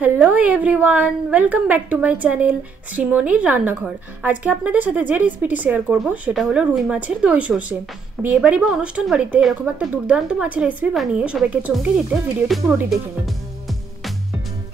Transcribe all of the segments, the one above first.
Hello everyone welcome back to my channel শ্রীমণির রান্নাঘর আজকে আপনাদের সাথে যে রেসিপিটি শেয়ার করব, সেটা হলো রুই মাছের দই সর্ষে। বিয়েবাড়ি বা অনুষ্ঠান বাড়িতে এরকম একটা দুর্দান্ত মাছের রেসিপি বানিয়ে সবাইকে চমকে দিতে ভিডিওটি পুরোটি দেখে নিন।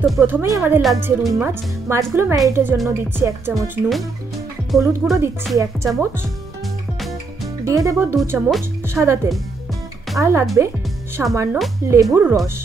তো প্রথমেই আমাদের লাগছে রুই মাছ। মাছগুলো ম্যারিনেটের জন্য দিচ্ছি এক চামচ নুন। হলুদ গুঁড়ো দিচ্ছি এক চামচ। দিয়ে দেব দু চামচ সাদা তেল। আর লাগবে সামান্য লেবুর রস।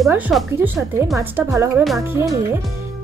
এবার সব কিছুর সাথে মাছটা ভালোভাবে মাখিয়ে নিয়ে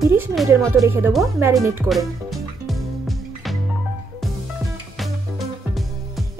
তিরিশ মিনিটের মতো রেখে দেবো ম্যারিনেট করে।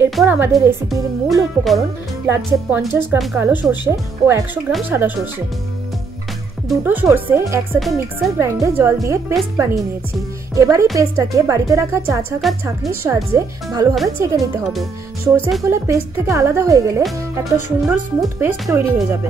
এরপর আমাদের রেসিপির মূল উপকরণ লাগছে পঞ্চাশ গ্রাম কালো সর্ষে ও একশো গ্রাম সাদা সর্ষে। দুটো সর্ষে একসাথে মিক্সার গ্রাইন্ডে জল দিয়ে পেস্ট বানিয়ে নিয়েছি। এবার এই পেস্টটাকে বাড়িতে রাখা চা ছাকার ছাকনির সাহায্যে ভালোভাবে ছেঁকে নিতে হবে। সর্ষের খোলা পেস্ট থেকে আলাদা হয়ে গেলে একটা সুন্দর স্মুথ পেস্ট তৈরি হয়ে যাবে।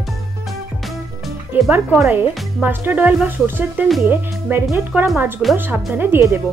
এবার কড়াইয়ে মাস্টার্ড অয়েল বা সর্ষের তেল দিয়ে ম্যারিনেট করা মাছগুলো সাবধানে দিয়ে দেব,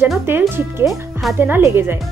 যেন তেল ছিটকে হাতে না লেগে যায়।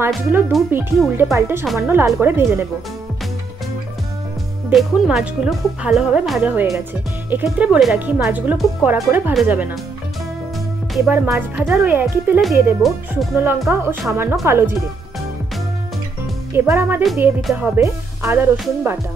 মাছগুলো দু পিঠি উল্টে পাল্টে সামান্য লাল করে ভেজে নেব। দেখুন, মাছগুলো খুব ভালোভাবে ভাজা হয়ে গেছে। এক্ষেত্রে বলে রাখি, মাছগুলো খুব কড়া করে ভাজা যাবে না। এবার মাছ ভাজার ওই একই তেলে দিয়ে দেব শুকনো লঙ্কা ও সামান্য কালো জিরে। এবার আমাদের দিয়ে দিতে হবে আদা রসুন বাটা।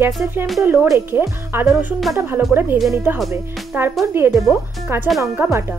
গ্যাসের ফ্লেমটা লো রেখে আদা, রসুন বাটা ভালো করে ভেজে নিতে হবে। তারপর দিয়ে দেব কাঁচা লঙ্কা বাটা।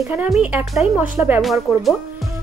এখানে আমি একটাই মশলা ব্যবহার করব,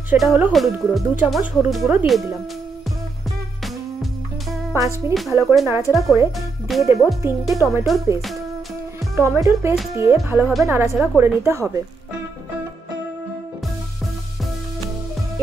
সেটা হলো হলুদ গুঁড়ো। দু চামচ হলুদ গুঁড়ো দিয়ে দিলাম। পাঁচ মিনিট ভালো করে নাড়াচাড়া করে দিয়ে দেব তিনটে টমেটোর পেস্ট। টমেটোর পেস্ট দিয়ে ভালোভাবে নাড়াচাড়া করে নিতে হবে।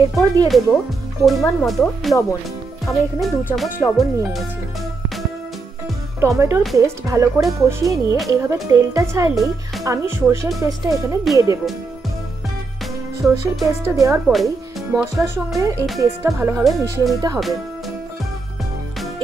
এরপর দিয়ে দেব পরিমাণ মতো লবণ। আমি এখানে দু চামচ লবণ নিয়ে নিয়েছি। টমেটোর পেস্ট ভালো করে কষিয়ে নিয়ে এভাবে তেলটা ছাড়লেই আমি সর্ষের পেস্টটা এখানে দিয়ে দেব। সর্ষের পেস্টটা দেওয়ার পরেই মশলার সঙ্গে এই পেস্টটা ভালোভাবে মিশিয়ে নিতে হবে।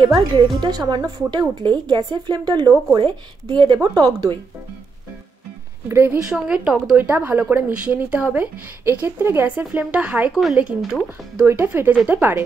এবার গ্রেভিটা সামান্য ফুটে উঠলেই গ্যাসের ফ্লেমটা লো করে দিয়ে দেব টক দই। গ্রেভির সঙ্গে টক দইটা ভালো করে মিশিয়ে নিতে হবে। এক্ষেত্রে গ্যাসের ফ্লেমটা হাই করলে কিন্তু দইটা ফেটে যেতে পারে।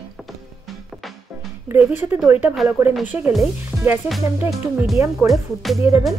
গ্রেভির সাথে দইটা ভালো করে মিশে গেলেই গ্যাসের ফ্লেমটা একটু মিডিয়াম করে ফুটতে দিয়ে দেবেন।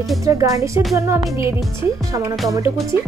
এক্ষেত্রে গার্নিশের জন্য আমি দিয়ে দিচ্ছি সামান্য টমেটো কুচি।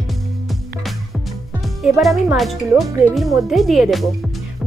এবার আমি মাছগুলো গ্রেভির মধ্যে দিয়ে দেব।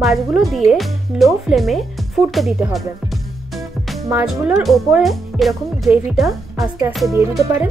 মাছগুলো দিয়ে লো ফ্লেমে ফুটতে দিতে হবে। মাছগুলোর ওপরে এরকম গ্রেভিটা আস্তে আস্তে দিয়ে দিতে পারেন।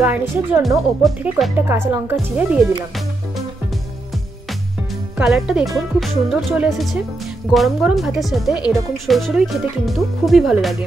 গার্নিশের জন্য ওপর থেকে কয়েকটা কাঁচা লঙ্কা চিড়ে দিয়ে দিলাম। কালারটা দেখুন, খুব সুন্দর চলে এসেছে। গরম গরম ভাতের সাথে এরকম সরষেরই খেতে কিন্তু খুবই ভালো লাগে।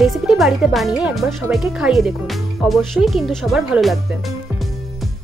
রেসিপিটি বাড়িতে বানিয়ে একবার সবাইকে খাইয়ে দেখুন। অবশ্যই কিন্তু সবার ভালো লাগবে।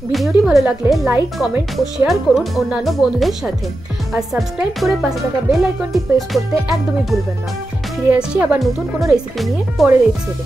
ভিডিওটি ভালো লাগলে লাইক কমেন্ট ও শেয়ার করুন অন্যান্য বন্ধুদের সাথে। আর সাবস্ক্রাইব করে পাশে থাকা বেল আইকনটি প্রেস করতে একদমই ভুলবেন না। ফিরে আসছি আবার নতুন কোনো রেসিপি নিয়ে পরের এপিসোডে